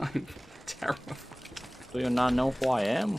I'm terrible. Do you not know who I am?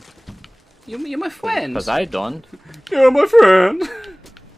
You're, you're my friend. Because I don't. You're my friend.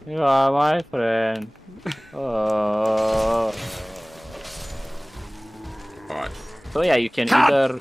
You are my friend. Oh. Alright. So yeah, you can Cut either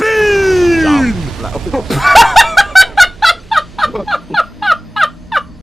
jump.